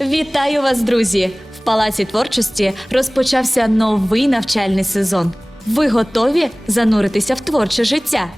Вітаю вас, друзі! В Палаці творчості розпочався новий навчальний сезон. Ви готові зануритися в творче життя?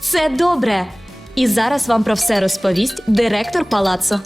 Це добре! І зараз вам про все розповість директор палацу.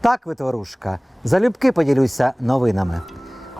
Так, Витворушка, залюбки поділюся новинами.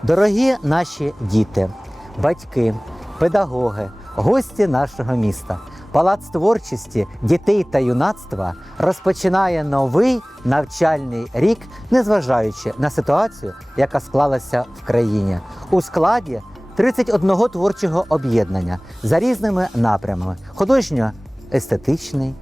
Дорогі наші діти, батьки, педагоги, гості нашого міста. Палац творчості дітей та юнацтва розпочинає новий навчальний рік, незважаючи на ситуацію, яка склалася в країні. У складі 31 творчого об'єднання за різними напрямами: художньо-естетичний,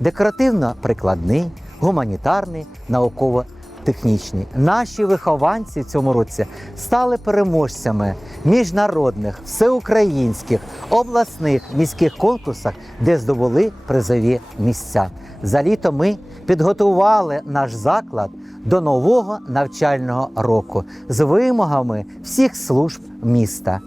декоративно-прикладний, гуманітарний, науково технічні. Наші вихованці в цьому році стали переможцями міжнародних, всеукраїнських, обласних міських конкурсах, де здобули призові місця. За літо ми підготували наш заклад до нового навчального року з вимогами всіх служб міста.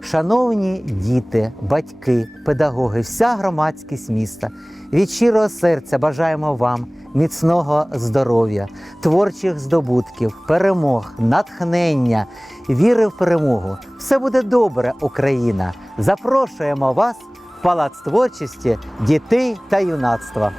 Шановні діти, батьки, педагоги, вся громадськість міста, від щирого серця бажаємо вам міцного здоров'я, творчих здобутків, перемог, натхнення, віри в перемогу. Все буде добре, Україна! Запрошуємо вас в Палац творчості дітей та юнацтва.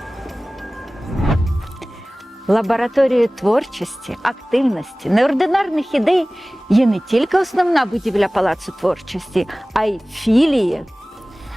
Лабораторією творчості, активності, неординарних ідей є не тільки основна будівля палацу творчості, а й філії.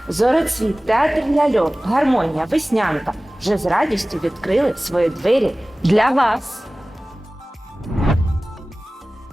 Зорецвіт, театр ляльок, гармонія, веснянка вже з радістю відкрили свої двері Для вас.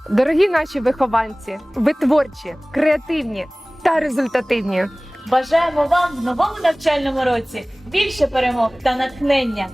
Дорогі наші вихованці, ви творчі, креативні та результативні. Бажаємо вам в новому навчальному році більше перемог та натхнення.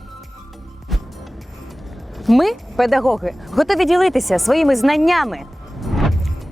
Ми, педагоги, готові ділитися своїми знаннями,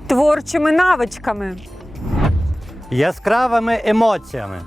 творчими навичками, яскравими емоціями.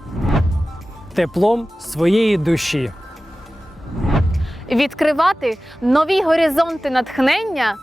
теплом своєї душі. Відкривати нові горизонти натхнення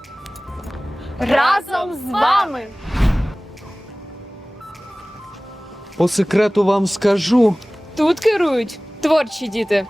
разом з вами. По секрету вам скажу, Тут керують творчі діти.